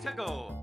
to go.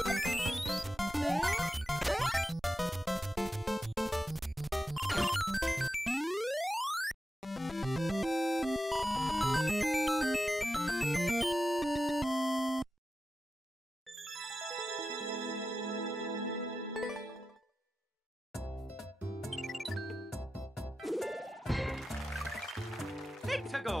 To go.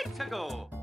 spectacle!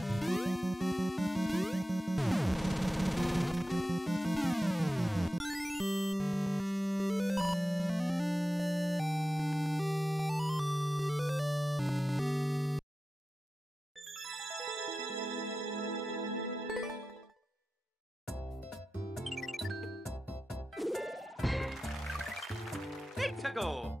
To go.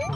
Eight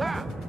Ah!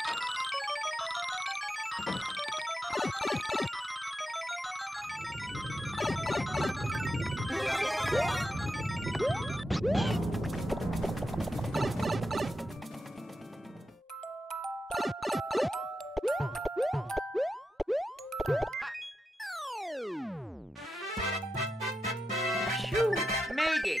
Phew, made it.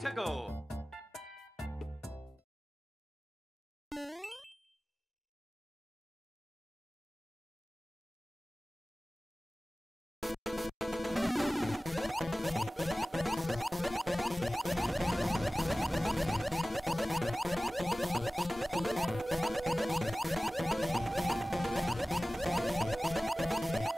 To go.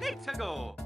Let's go!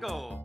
Mexico.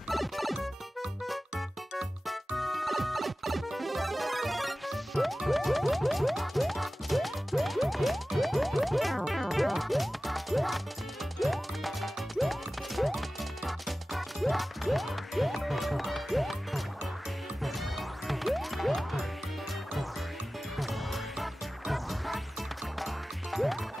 Yeah.